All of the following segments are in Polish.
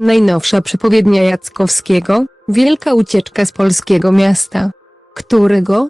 Najnowsza przepowiednia Jackowskiego, wielka ucieczka z polskiego miasta. Którego?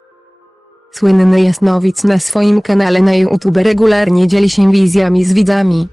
Słynny Jasnowic na swoim kanale na YouTube regularnie dzieli się wizjami z widzami.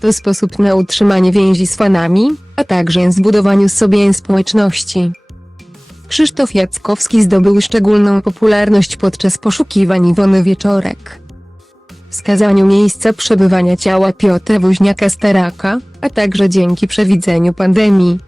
To sposób na utrzymanie więzi z fanami, a także zbudowaniu sobie społeczności. Krzysztof Jackowski zdobył szczególną popularność podczas poszukiwań Iwony Wieczorek. Wskazaniu miejsca przebywania ciała Piotra Woźniaka-Staraka, a także dzięki przewidzeniu pandemii.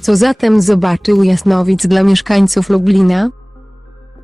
Co zatem zobaczył Jasnowic dla mieszkańców Lublina?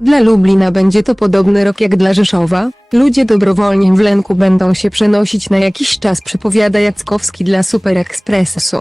Dla Lublina będzie to podobny rok jak dla Rzeszowa, ludzie dobrowolnie w lęku będą się przenosić na jakiś czas przepowiada Jackowski dla Super Expressu.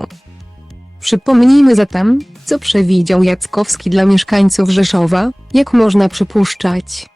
Przypomnijmy zatem, co przewidział Jackowski dla mieszkańców Rzeszowa, jak można przypuszczać.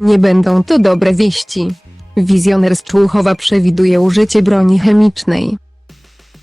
Nie będą to dobre wieści. Wizjoner z Człuchowa przewiduje użycie broni chemicznej.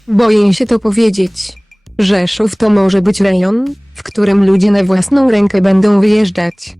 Boję się to powiedzieć. Rzeszów to może być rejon, w którym ludzie na własną rękę będą wyjeżdżać.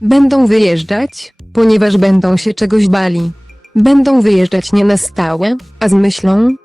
Będą wyjeżdżać, ponieważ będą się czegoś bali. Będą wyjeżdżać nie na stałe, a z myślą,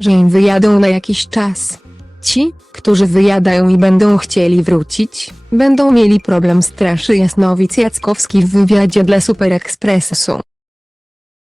że im wyjadą na jakiś czas. Ci, którzy wyjadają i będą chcieli wrócić, będą mieli problem straszy Jasnowic Jackowski w wywiadzie dla Super Expressu.